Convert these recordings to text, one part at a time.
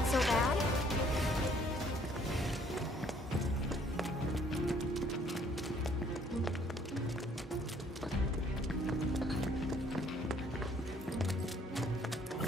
wasn't so bad.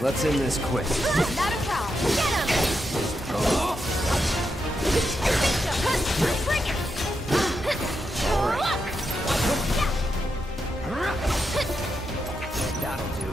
Let's end this quick. Not a foul. Get him! That'll do.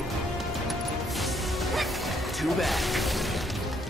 Too bad.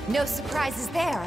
No surprises there.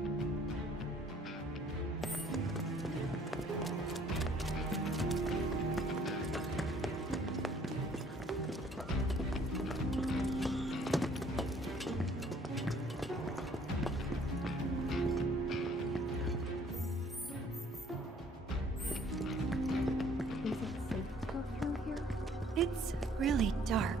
Really dark.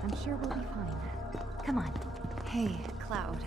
I'm sure we'll be fine. Come on. Hey, Cloud.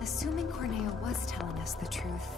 Assuming Corneo was telling us the truth,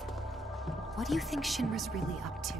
What do you think Shinra's really up to?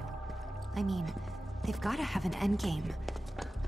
I mean, they've gotta have an endgame.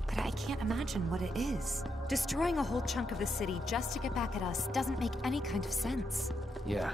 But I can't imagine what it is. Destroying a whole chunk of the city just to get back at us doesn't make any kind of sense. Yeah.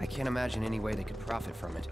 I can't imagine any way they could profit from it.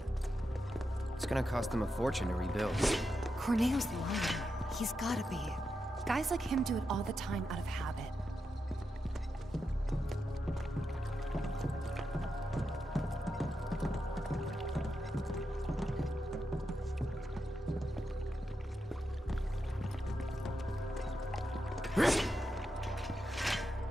It's gonna cost them a fortune to rebuild. Corneo's lying. He's gotta be. Guys like him do it all the time out of habit.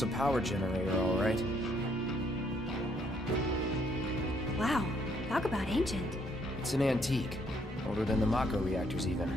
That's a power generator, all right. Wow, talk about ancient. It's an antique. Older than the Mako reactors, even.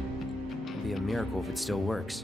It'd be a miracle if it still works.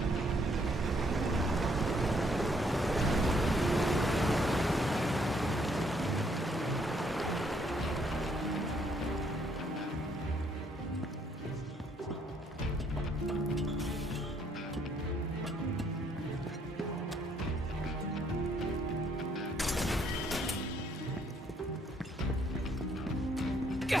Try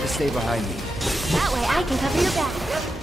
to stay behind me. That way I can cover your back.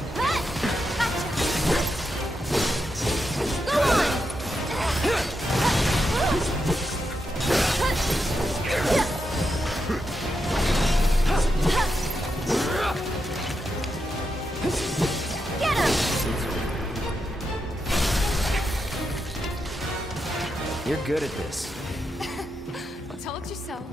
Good at this.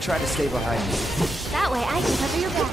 Try to stay behind me. That way I can cover your back.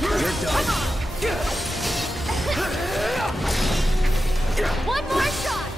You're done. One more shot!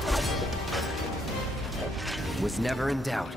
Was never in doubt.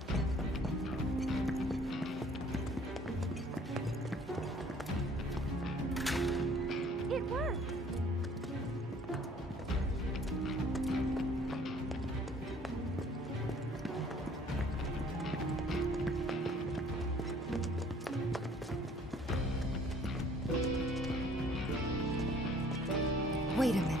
Wait a minute.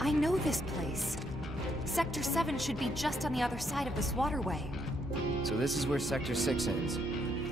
I know this place. Sector 7 should be just on the other side of this waterway. So this is where Sector 6 ends.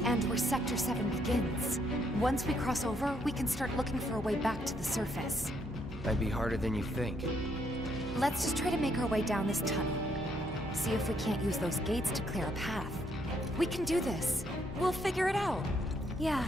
And where Sector 7 begins. Once we cross over, we can start looking for a way back to the surface. Might be harder than you think. Let's just try to make our way down this tunnel. See if we can't use those gates to clear a path. We can do this. We'll figure it out. Yeah,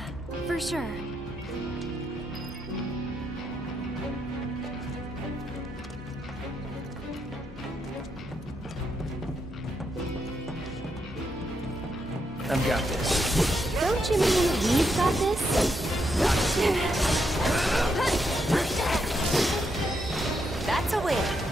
for sure. I've got this. Don't you mean we've got this? That's a win.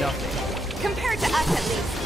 Nothing. Compared to us, at least.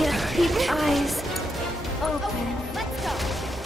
Yeah, keep eyes oh, open. Let's go.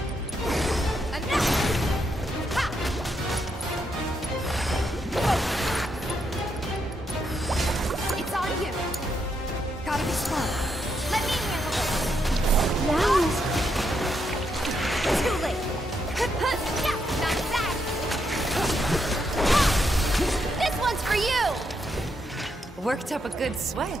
A good sweat.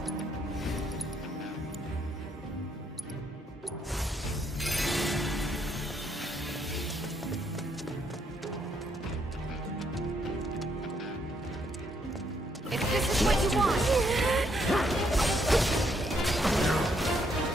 If this is what you want,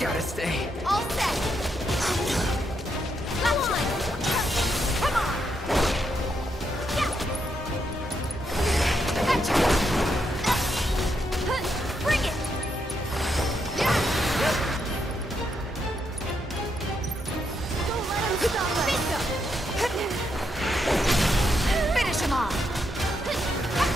Gotta stay. all set.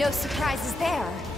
No surprises there.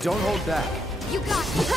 Don't hold back. You got it.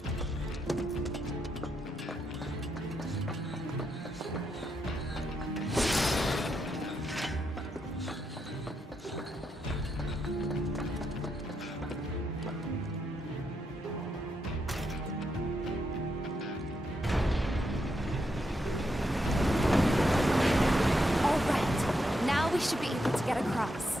we should be able to get across.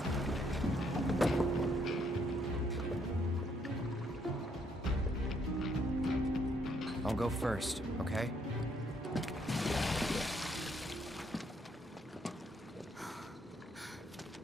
I'll go first, okay?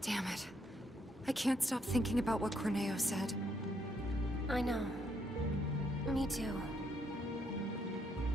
Damn it. I can't stop thinking about what Corneo said. I know. Me too.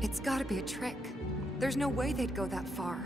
It's gotta be a trick. There's no way they'd go that far.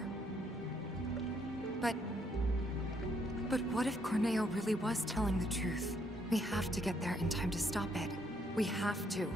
What if Corneo really was telling the truth? We have to get there in time to stop it. We have to.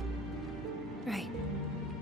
Right.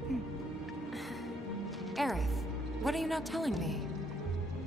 Hmm. Aerith, what are you not telling me?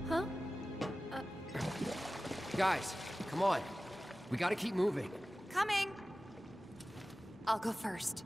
Huh? Uh. Guys, come on. We gotta keep moving. Coming! I'll go first.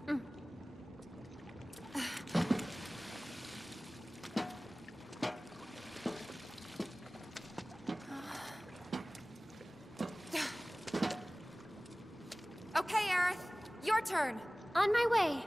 okay, Aerith. Your turn. On my way.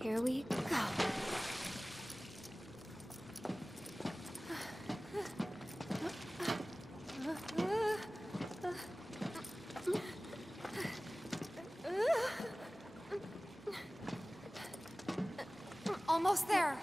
Here we go. Almost there.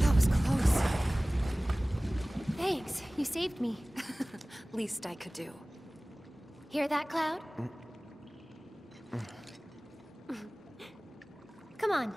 That was close. Thanks, you saved me. Least I could do. Hear that, Cloud? Mm. Come on.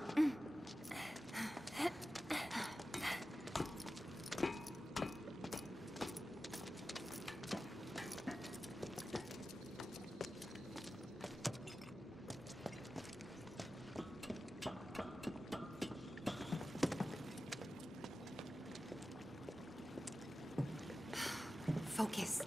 Focus.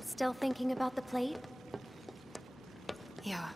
Still thinking about the plate? Yeah.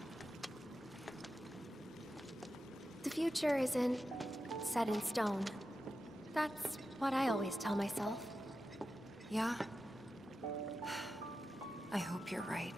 The future isn't set in stone. That's what I always tell myself. Yeah? I hope you're right.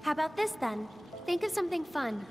How about this then? Think of something fun.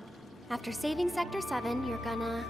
After saving Sector 7, you're gonna...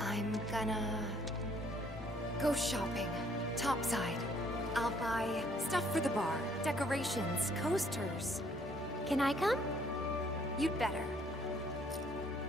I'm gonna... go shopping. Topside. I'll buy stuff for the bar, decorations, coasters. Can I come? You'd better.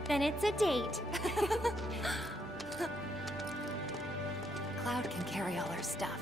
Then it's a date. Cloud can carry all our stuff.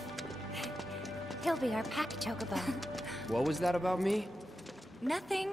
He'll be our pack chocobo. What was that about me? Nothing.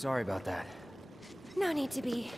Sorry about that. No need to be.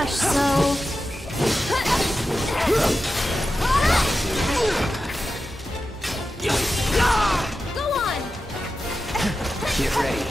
Rush, so... Go on! Get ready.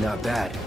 Not bad.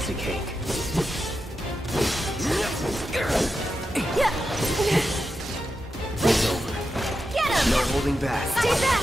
Piece of cake. It's over. Get him! No holding back. Stay back!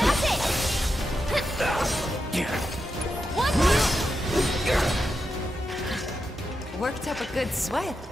That's it! One more! Worked up a good sweat.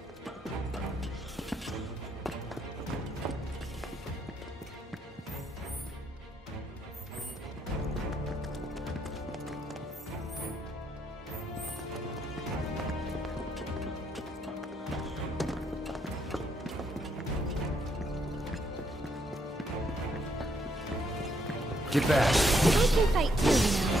Get back. I can fight too, you know.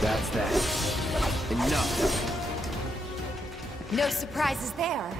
That's that. Enough. No surprises there.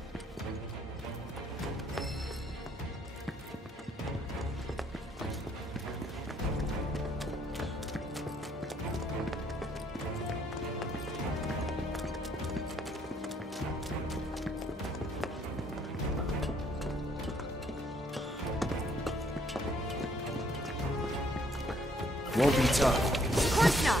Won't be tough. Of course not.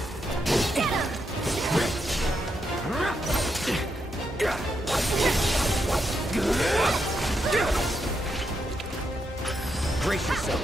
Brace yourself.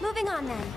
Moving on then.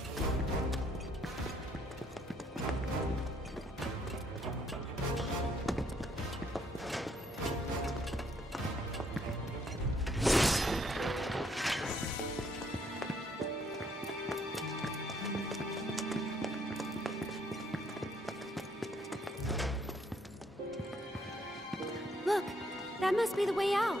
Must be the way out.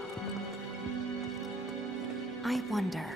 I wonder.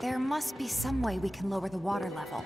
There must be some way we can lower the water level.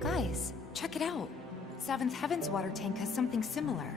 Guys, check it out. Seventh Heaven's water tank has something similar.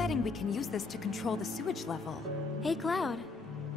I'm betting we can use this to control the sewage level. Hey, Cloud.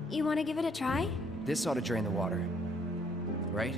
You want to give it a try? This ought to drain the water. Right?